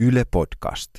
Yle Podcast.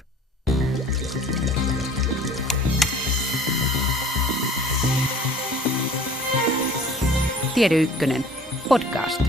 Tiede Ykkönen, podcast.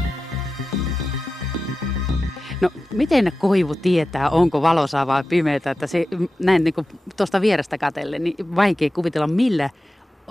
No, miten koivu tietää, onko valosaa vai pimeää? Että se, näin niin tuosta vierestä katellen, niin vaikea kuvitella, millä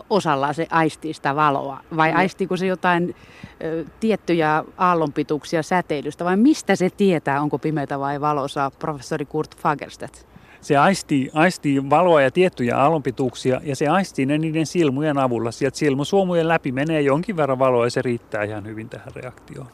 osalla se aistii sitä valoa? Vai no. aistiiko se jotain ö, tiettyjä aallonpituuksia säteilystä? Vai mistä se tietää, onko pimeää vai valosaa, professori Kurt Fagerstedt? Se aistii, aistii valoa ja tiettyjä aallonpituuksia ja se aistii ne niiden silmujen avulla. Sieltä silmusuomujen läpi menee jonkin verran valoa ja se riittää ihan hyvin tähän reaktioon.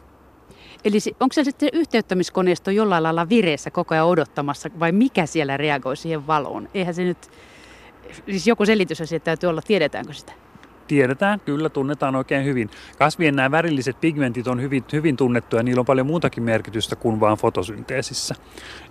Eli onko se sitten yhteyttämiskoneisto jollain lailla vireessä koko ajan odottamassa vai mikä siellä reagoi siihen valoon? Eihän se nyt, siis joku selitys siitä täytyy olla, tiedetäänkö sitä? Tiedetään, kyllä tunnetaan oikein hyvin. Kasvien nämä värilliset pigmentit on hyvin, hyvin tunnettuja, niillä on paljon muutakin merkitystä kuin vain fotosynteesissä.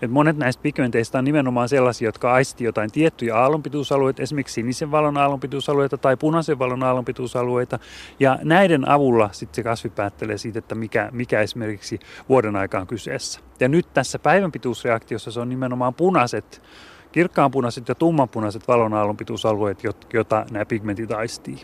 Et monet näistä pigmenteistä on nimenomaan sellaisia, jotka aistii jotain tiettyjä aallonpituusalueita, esimerkiksi sinisen valon aallonpituusalueita tai punaisen valon aallonpituusalueita. Ja näiden avulla sitten se kasvi päättelee siitä, että mikä, mikä esimerkiksi vuoden aika on kyseessä. Ja nyt tässä päivänpituusreaktiossa se on nimenomaan punaiset kirkkaanpunaiset ja tummanpunaiset valon aallonpituusalueet, joita nämä pigmentit aistii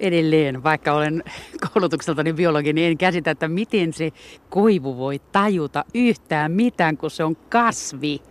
edelleen, vaikka olen koulutukseltani biologi, niin en käsitä, että miten se koivu voi tajuta yhtään mitään, kun se on kasvi.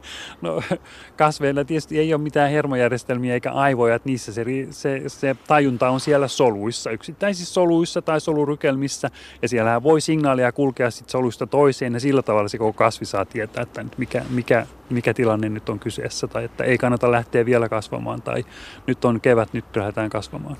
no kasveilla tietysti ei ole mitään hermojärjestelmiä eikä aivoja, että niissä se, se, se tajunta on siellä soluissa, yksittäisissä soluissa tai solurykelmissä. Ja siellä voi signaalia kulkea sitten soluista toiseen ja sillä tavalla se koko kasvi saa tietää, että mikä, mikä, mikä tilanne nyt on kyseessä tai että ei kannata lähteä vielä kasvamaan tai nyt on kevät, nyt lähdetään kasvamaan.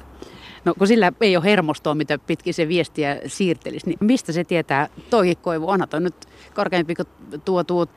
No kun sillä ei ole hermostoa, mitä pitkin se viestiä siirtelisi, niin mistä se tietää, toi koivu, onhan nyt korkeampi kuin tuo, tuo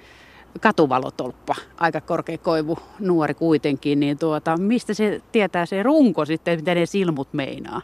katuvalotolppa, aika korkea koivu, nuori kuitenkin, niin tuota, mistä se tietää se runko sitten, mitä ne silmut meinaa?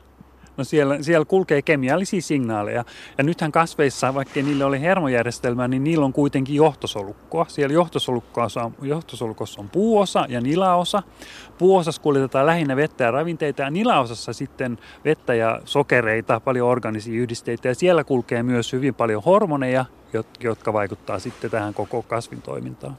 No siellä, siellä kulkee kemiallisia signaaleja. Ja nythän kasveissa, vaikka niillä oli hermojärjestelmä, niin niillä on kuitenkin johtosolukkoa. Siellä johtosolukossa on, johtosolukossa on puuosa ja nilaosa. Puuosassa kuljetetaan lähinnä vettä ja ravinteita ja nilaosassa sitten vettä ja sokereita, paljon organisia yhdisteitä. Ja siellä kulkee myös hyvin paljon hormoneja, jotka vaikuttaa sitten tähän koko kasvin toimintaan.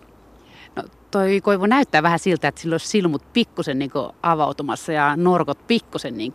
No, toi koivu näyttää vähän siltä, että sillä olisi silmut pikkusen niin avautumassa ja norkot pikkusen niin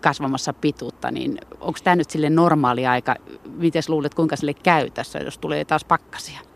kasvamassa pituutta, niin onko tämä nyt sille normaali aika? Miten luulet, kuinka sille käy tässä, jos tulee taas pakkasia?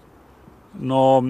No,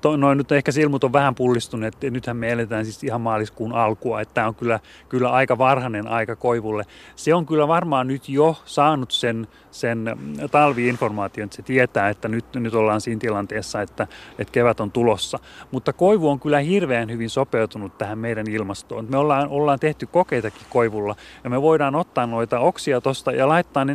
to, noin nyt ehkä silmut on vähän pullistuneet. Nythän me eletään siis ihan maaliskuun alkua, että tämä on kyllä, kyllä aika varhainen aika koivulle. Se on kyllä varmaan nyt jo saanut sen, sen talviinformaation, että se tietää, että nyt, nyt ollaan siinä tilanteessa, että, että kevät on tulossa. Mutta koivu on kyllä hirveän hyvin sopeutunut tähän meidän ilmastoon. Me ollaan, ollaan tehty kokeitakin koivulla ja me voidaan ottaa noita oksia tuosta ja laittaa ne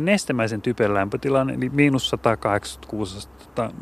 nestemäisen typen lämpötilan, eli miinus 186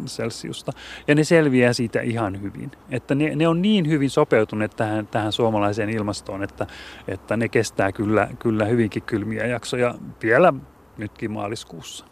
celsiusta ja ne selviää siitä ihan hyvin. Että ne, ne on niin hyvin sopeutuneet tähän, tähän suomalaiseen ilmastoon, että, että ne kestää kyllä, kyllä hyvinkin kylmiä jaksoja vielä nytkin maaliskuussa.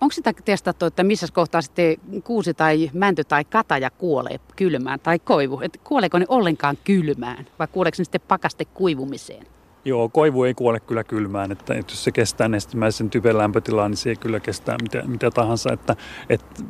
Onko sitä testattu, että missä kohtaa sitten kuusi tai mänty tai kataja kuolee kylmään tai koivu? Et kuoleeko ne ollenkaan kylmään vai kuoleeko ne sitten pakaste kuivumiseen? Joo, koivu ei kuole kyllä kylmään, että, että jos se kestää nestemäisen typen lämpötilaa, niin se ei kyllä kestää mitä, mitä tahansa. Että, että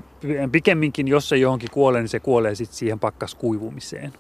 pikemminkin, jos se johonkin kuolee, niin se kuolee sitten siihen pakkas kuivumiseen.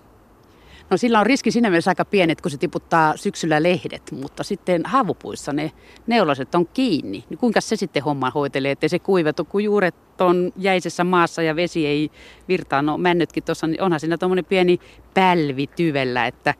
No sillä on riski siinä mielessä aika pienet, kun se tiputtaa syksyllä lehdet, mutta sitten havupuissa ne neulaset on kiinni. Niin kuinka se sitten homma hoitelee, että se kuivetu, kun juuret on jäisessä maassa ja vesi ei virtaa. No männytkin tuossa, niin onhan siinä tuommoinen pieni pälvi tyvellä, että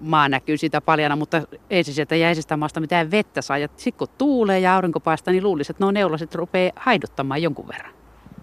maa näkyy sitä paljana, mutta ei se sieltä jäisestä maasta mitään vettä saa. Ja sitten kun tuulee ja aurinko paistaa, niin luulisi, että nuo neulaset rupeaa haiduttamaan jonkun verran.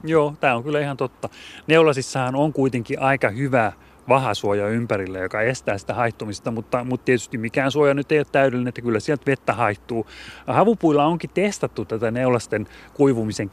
Joo, tämä on kyllä ihan totta. Neulasissahan on kuitenkin aika hyvä vahasuoja ympärillä, joka estää sitä haittumista, mutta, mutta tietysti mikään suoja nyt ei ole täydellinen, että kyllä sieltä vettä haittuu. Havupuilla onkin testattu tätä neulasten kuivumisen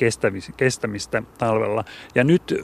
kestämistä talvella, ja nyt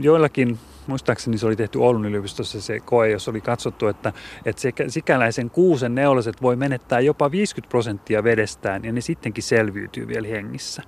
joillakin muistaakseni se oli tehty Oulun yliopistossa se koe, jos oli katsottu, että, että se sikäläisen kuusen neulaset voi menettää jopa 50 prosenttia vedestään ja ne sittenkin selviytyy vielä hengissä.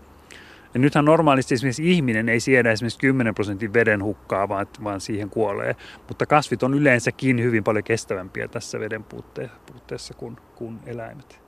Ja nythän normaalisti esimerkiksi ihminen ei siedä esimerkiksi 10 prosentin veden hukkaa, vaan, vaan siihen kuolee. Mutta kasvit on yleensäkin hyvin paljon kestävämpiä tässä veden puutteessa kuin, kuin eläimet.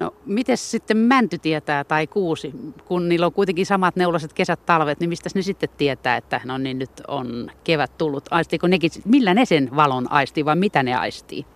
No, miten sitten mänty tietää tai kuusi, kun niillä on kuitenkin samat neulaset kesät, talvet, niin mistä ne sitten tietää, että no niin nyt on kevät tullut. Aistiiko nekin, millä ne sen valon aistii vai mitä ne aistii?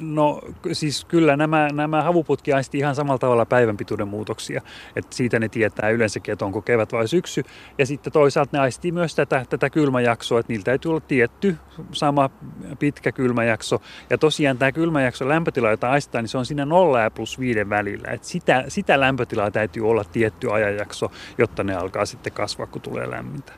No siis kyllä nämä, nämä havuputki aistii ihan samalla tavalla päivän pituuden muutoksia. että siitä ne tietää yleensäkin, että onko kevät vai syksy. Ja sitten toisaalta ne aistii myös tätä, tätä kylmäjaksoa, että niillä täytyy olla tietty sama pitkä kylmäjakso. Ja tosiaan tämä kylmäjakso lämpötila, jota aistaa, niin se on siinä 0 ja plus 5 välillä. että sitä, sitä lämpötilaa täytyy olla tietty ajanjakso, jotta ne alkaa sitten kasvaa, kun tulee lämmintä.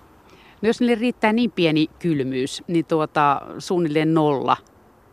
No jos niille riittää niin pieni kylmyys, niin tuota, suunnilleen nolla,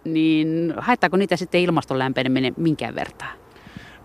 niin haittaako niitä sitten ilmaston lämpeneminen minkään vertaa?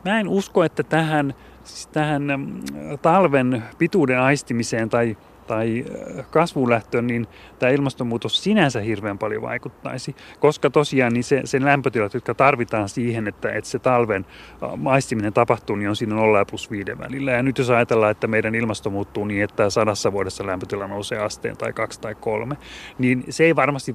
Mä en usko, että tähän, siis tähän mm, talven pituuden aistimiseen tai tai äh, kasvulähtöön, niin tämä ilmastonmuutos sinänsä hirveän paljon vaikuttaisi, koska tosiaan niin se, sen lämpötilat, jotka tarvitaan siihen, että, että se talven äh, maistiminen tapahtuu, niin on siinä 0 plus 5 välillä. Ja nyt jos ajatellaan, että meidän ilmasto muuttuu niin, että sadassa vuodessa lämpötila nousee asteen tai kaksi tai kolme, niin se ei varmasti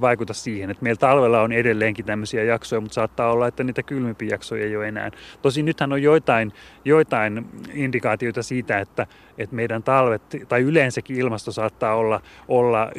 vaikuta siihen, että meillä talvella on edelleenkin tämmöisiä jaksoja, mutta saattaa olla, että niitä kylmimpiä jaksoja ei ole enää. Tosin nythän on joitain, joitain indikaatioita siitä, että, että meidän talvet tai yleensäkin ilmasto saattaa olla, olla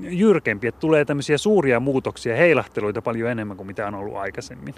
jyrkempi, että tulee tämmöisiä suuria muutoksia, heilahteluita paljon enemmän kuin mitä on ollut aikaisemmin.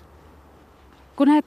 Kun näet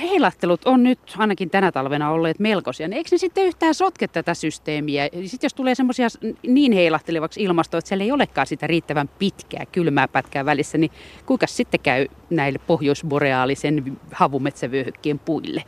heilahtelut on nyt ainakin tänä talvena olleet melkoisia, niin eikö ne sitten yhtään sotke tätä systeemiä? Sitten jos tulee semmoisia niin heilahtelevaksi ilmastoa, että siellä ei olekaan sitä riittävän pitkää kylmää pätkää välissä, niin kuinka sitten käy näille pohjoisboreaalisen havumetsävyöhykkien puille?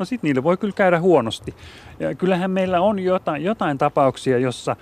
No sitten niille voi kyllä käydä huonosti. Ja kyllähän meillä on jotain, jotain tapauksia, jossa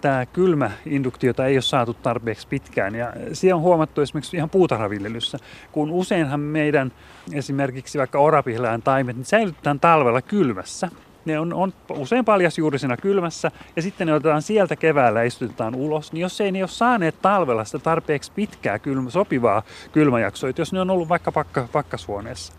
tämä kylmä induktiota ei ole saatu tarpeeksi pitkään. Ja se on huomattu esimerkiksi ihan puutarhaviljelyssä, kun useinhan meidän esimerkiksi vaikka orapihlaan taimet niin säilytetään talvella kylmässä. Ne on, on usein paljasjuurisena kylmässä ja sitten ne otetaan sieltä keväällä ja istutetaan ulos. Niin jos ei ne ole saaneet talvella sitä tarpeeksi pitkää kylmä, sopivaa kylmäjaksoa, jos ne on ollut vaikka pakka, pakkashuoneessa,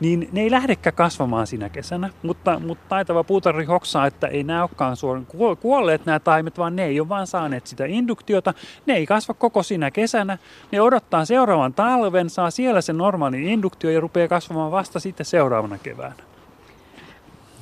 niin ne ei lähdekään kasvamaan sinä kesänä. Mutta, mutta taitava puutarri hoksaa, että ei nämä olekaan suoran kuolleet nämä taimet, vaan ne ei ole vaan saaneet sitä induktiota. Ne ei kasva koko sinä kesänä. Ne odottaa seuraavan talven, saa siellä sen normaalin induktio ja rupeaa kasvamaan vasta sitten seuraavana keväänä.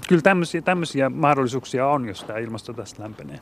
Kyllä tämmöisiä, tämmöisiä mahdollisuuksia on, jos tämä ilmasto tästä lämpenee.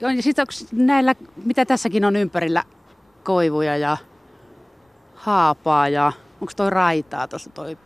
Joo, ja sitten näillä, mitä tässäkin on ympärillä, koivuja ja haapaa ja onko toi raitaa tuossa toi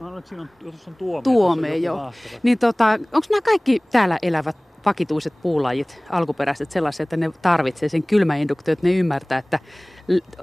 Mä olen, että siinä on, tuossa on tuome. Tuome, joo. Niin tota, onko nämä kaikki täällä elävät vakituiset puulajit, alkuperäiset sellaisia, että ne tarvitsee sen kylmäinduktio, että ne ymmärtää, että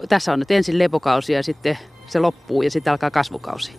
tässä on nyt ensin lepokausi ja sitten se loppuu ja sitten alkaa kasvukausi.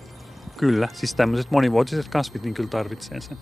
Kyllä, siis tämmöiset monivuotiset kasvit niin kyllä tarvitsee sen.